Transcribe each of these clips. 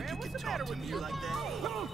think you can talk to me like that?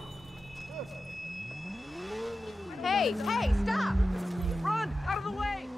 Hey, hey, stop! Run! Out of the way!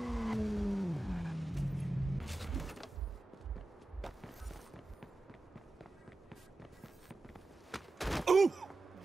Ooh!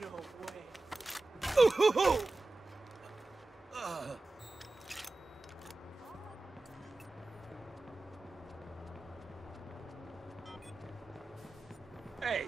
No way. Ooh! Hey!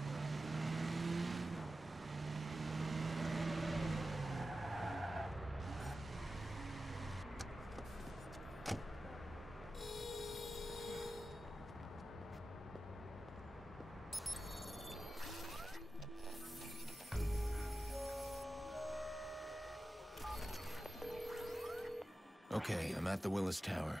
Okay, I'm at the Willis Tower.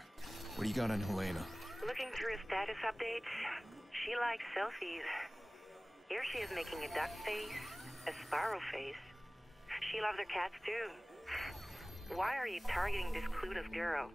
What do you got on Elena? Looking through her status updates, she likes selfies. Here she is making a duck face, a sparrow face. She loves her cats too. Why are you targeting this clueless girl?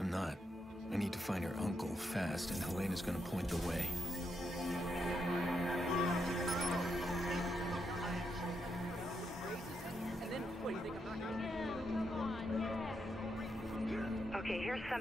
I'm not. I need to find her uncle fast, and Elena's gonna point the way.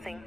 Something.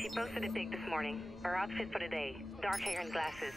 She posted it big this morning. Her outfit for the day. Dark hair and glasses.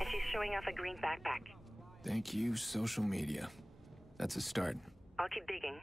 And she's showing off a green backpack. Thank you, social media. That's a start. I'll keep digging.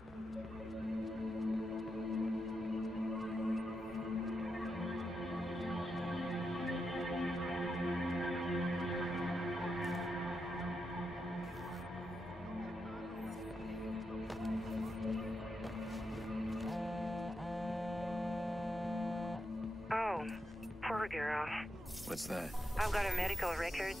What's that? I've got her medical records.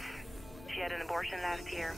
She had an abortion last year.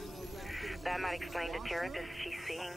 That might explain the therapist she's seeing.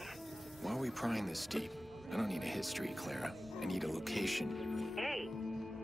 Why are we prying this deep? I don't need a history, Clara. I need a location. Hey,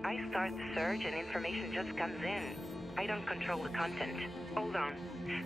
I start the search and information just comes in. I don't control the content. Hold on.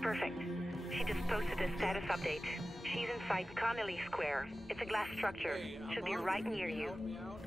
Perfect. She just posted a status update. She's inside Connolly Square. It's a glass structure. Should be right near you.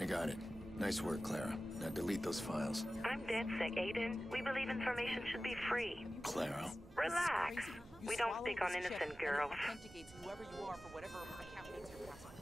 I got it. Nice work, Clara. Now delete those files. I'm dead sick, Aiden. We believe information should be free. Clara. Relax. We don't pick on innocent girls. Authenticates whoever you are for whatever account needs your password.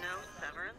No severance?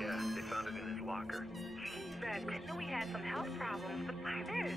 Yeah, they found it in his locker. Jesus, I knew he had some health problems, but why this?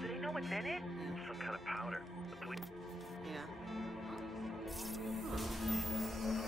Do they know what's in it? Some kind of powder. The police.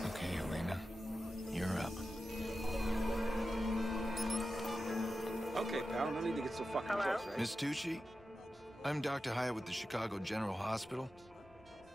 Okay, Elena. You're up. Okay, pal, no need to get so fucking Hello? close, right? Miss Tucci? I'm Dr. Hyatt with the Chicago General Hospital.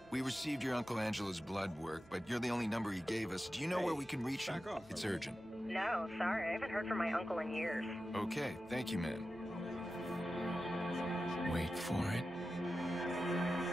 We received your Uncle Angelo's blood work, but you're the only number he gave us. Do you know Hey, where we can reach him? off, It's okay? urgent. No, sorry. I haven't heard from my uncle in years. Okay, thank you, ma'am. Wait for it.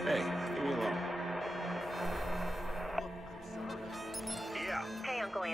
Hey, leave me alone.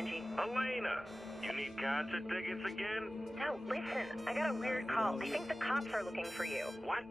Angie. Elena. You need concert tickets again? No, listen. I got a weird call. I think the cops are looking for you. What?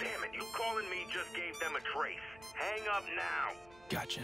Damn it, you calling me just gave them a trace. Hang up now. Gotcha.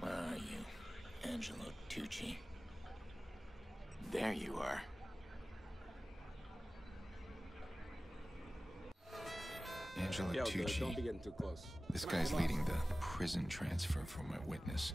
Where are you? Angelo Tucci. There you are. Angelo Yo, Tucci. don't be getting too close. This guy's leading the prison transfer for my witness.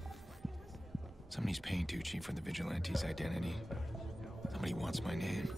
Somebody's paying Tucci for the vigilante's identity. Somebody wants my name.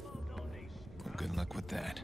Well, good luck with that.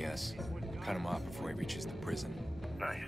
GPS. Cut him off before he reaches the prison. Nice.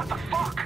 What the fuck?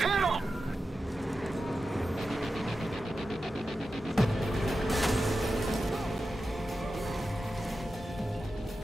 Him!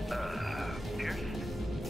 Uh, Pearce?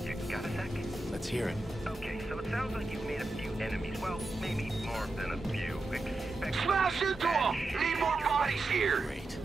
You got a sec? Let's hear it. Okay, so it sounds like you've made a few enemies. Well, maybe more than a few. Expect Smash into them! Need more bodies here! Great.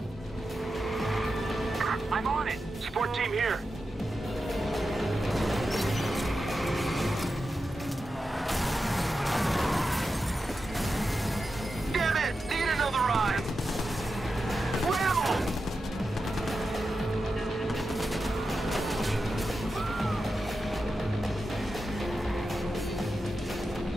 I'm on it! Support team here.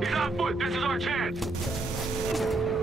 He's on foot! This is our chance!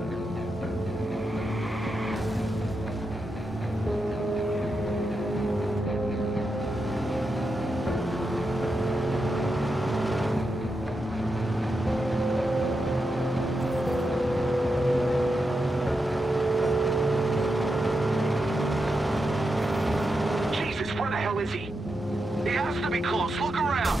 Close. Look around.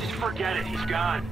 Just forget it. He's gone.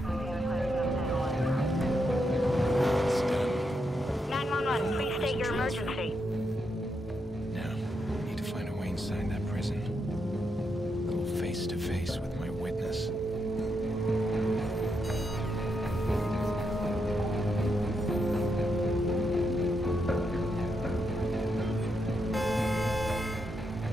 911, please state your emergency. Now, inside that prison. Little face to face with my